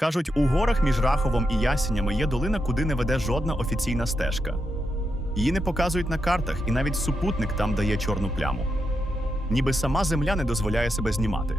Кажуть, у горах між Раховом і Ясінями є долина, куди не веде жодна офіційна стежка. Її не показують на картах, і навіть супутник там дає чорну пляму. Ніби сама земля не дозволяє себе знімати.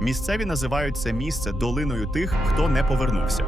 Місцеві називають це місце долиною тих, хто не повернувся.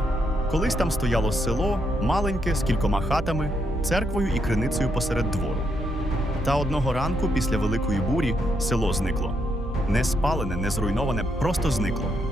Колись там стояло село, маленьке, з кількома хатами, церквою і криницею посеред двору. Та одного ранку, після великої бурі, село зникло. Не спалене, не зруйноване, просто зникло.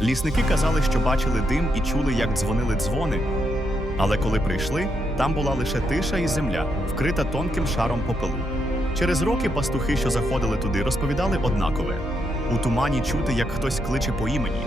Лісники казали, що бачили дим і чули, як дзвонили дзвони. Але коли прийшли, там була лише тиша і земля, вкрита тонким шаром попелу. Через роки пастухи, що заходили туди, розповідали однакове: у тумані чути, як хтось кличе по імені,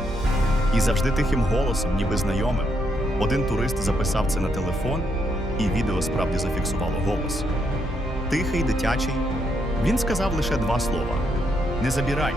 і завжди тихим голосом, ніби знайомим. Один турист записав це на телефон, і відео справді зафіксувало голос. Тихий, дитячий. Він сказав лише два слова: Не забірай.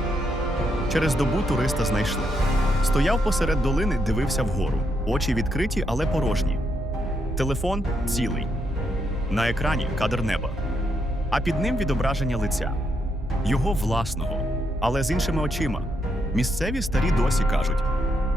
Через добу туриста знайшли. Стояв посеред долини, дивився вгору. Очі відкриті, але порожні. Телефон цілий. На екрані кадр неба. А під ним відображення лиця. Його власного, але з іншими очима. Місцеві старі досі кажуть: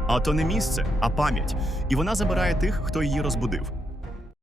а то не місце, а пам'ять. І вона забирає тих, хто її розбудив.